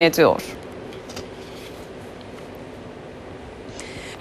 ediyor.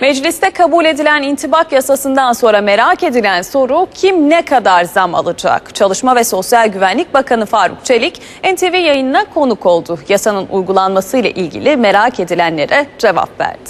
Mecliste kabul edilen intibak yasasından sonra merak edilen soru kim ne kadar zam alacak? Çalışma ve Sosyal Güvenlik Bakanı Faruk Çelik NTV yayınına konuk oldu. Yasanın uygulanması ile ilgili merak edilenlere cevap verdi.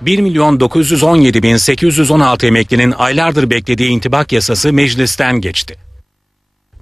1 milyon 917 bin 816 emeklinin aylardır beklediği intibak yasası meclisten geçti.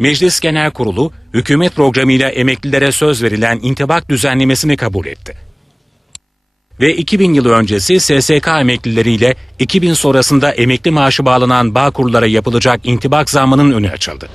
Meclis Genel Kurulu, hükümet programıyla emeklilere söz verilen intibak düzenlemesini kabul etti. Ve 2000 yılı öncesi SSK emeklileriyle 2000 sonrasında emekli maaşı bağlanan bağ kurlara yapılacak intibak zammının önü açıldı.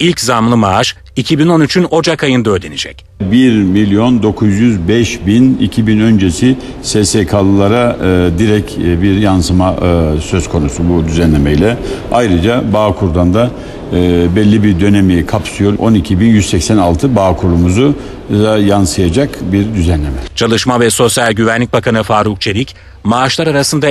İlk zamlı maaş 2013'ün Ocak ayında ödenecek. 1 milyon 905 bin 2000 öncesi SSK'lılara e, direkt e, bir yansıma e, söz konusu bu düzenlemeyle. Ayrıca Bağkur'dan da e, belli bir dönemi kapsıyor. 12.186 Bağkur'umuzu da yansıyacak bir düzenleme. Çalışma ve Sosyal Güvenlik Bakanı Faruk Çelik, maaşlar arasında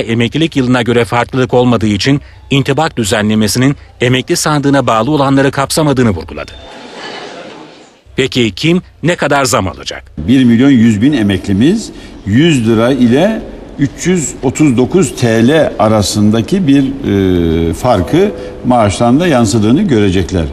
emeklilik yılına göre farklılık olmadığı için intibak düzenlemesinin emekli sandığına bağlı olanları kapsamadığını vurguladı. Peki kim ne kadar zam alacak? 1 milyon 100 bin emeklimiz 100 lira ile 339 TL arasındaki bir e, farkı maaşlarında yansıdığını görecekler.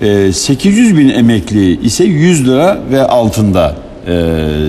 E, 800 bin emekli ise 100 lira ve altında e,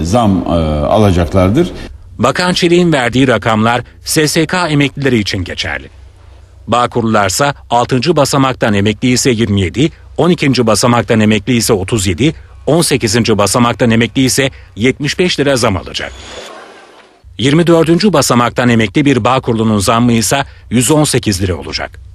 zam e, alacaklardır. Bakan Çelik'in verdiği rakamlar SSK emeklileri için geçerli. Bağkurlularsa 6. basamaktan emekli ise 27, 12. basamaktan emekli ise 37, 18. basamaktan emekli ise 75 lira zam alacak. 24. basamaktan emekli bir Bağkurlu'nun zammı ise 118 lira olacak.